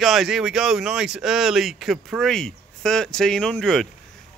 Guys, here we go. Nice early Capri 1300.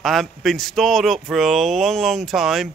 Um, been stored up for a long, long time.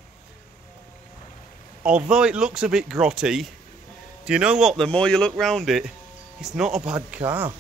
Although it looks a bit grotty, do you know what? The more you look round it, it's not a bad car.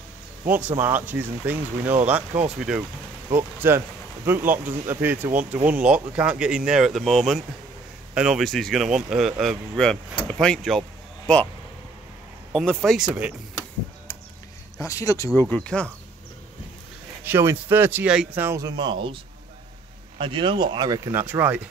Want some arches and things, we know that, of course we do. But uh, the boot lock doesn't appear to want to unlock. We can't get in there at the moment. And obviously he's going to want a, a, um, a paint job. But on the face of it, actually looks a real good car. Showing 38,000 miles. And you know what? I reckon that's right.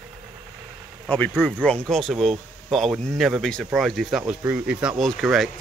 I'll be proved wrong, of course I will. But I would never be surprised if that was if that was correct.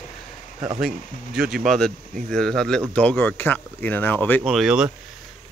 I think, judging by the either had a little dog or a cat in and out of it, one or the other.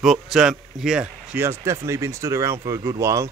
But um, yeah, she has definitely been stood around for a good while.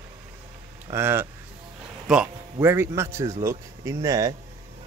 Uh, but where it matters, look in there,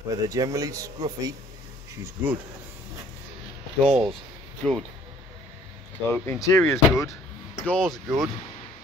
where they're generally scruffy, she's good. Doors, good. So interior's good, doors are good,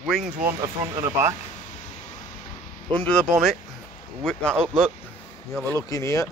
wings want a front and a back. Under the bonnet, whip that up, look. You have a look in here.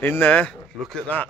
In there, look at that.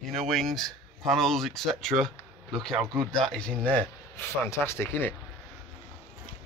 Inner wings, panels, etc. Look how good that is in there. Fantastic, isn't it?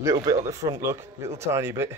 Little bit at the front, look, little tiny bit.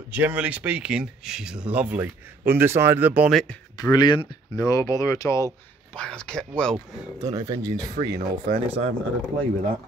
But generally speaking, she's lovely. Underside of the bonnet, brilliant, no bother at all. But has kept well. Don't know if engine's free in all fairness, I haven't had a play with that.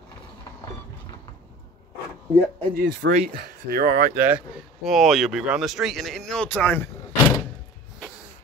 Yeah, engine's free, so you're all right there. Oh, you'll be round the street in it in no time.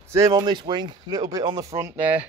Same on this wing, little bit on the front there.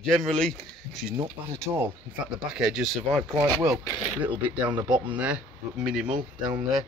Generally, she's not bad at all. In fact, the back edge has survived quite well. A little bit down the bottom there, but minimal down there.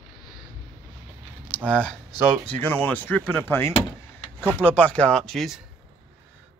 Uh, so she's going to want a strip and a paint, a couple of back arches,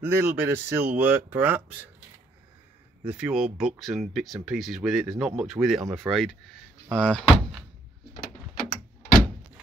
a little bit of sill work perhaps, with a few old books and bits and pieces with it. There's not much with it, I'm afraid. Uh,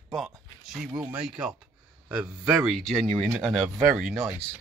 but she will make up a very genuine and a very nice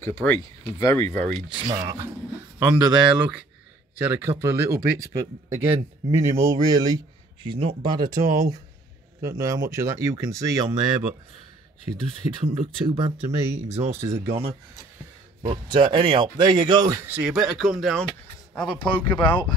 Capri. Very, very smart. Under there, look, she's had a couple of little bits, but again, minimal really. She's not bad at all. Don't know how much of that you can see on there, but she does, it doesn't look too bad to me. Exhaust is a goner. But uh, anyhow, there you go. So you better come down, have a poke about.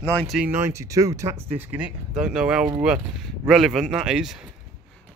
1992 tax disc in it. Don't know how uh, relevant that is,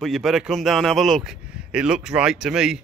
but you better come down have a look. It looks right to me.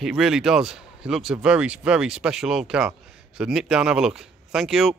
It really does. It looks a very, very special old car. So nip down have a look. Thank you.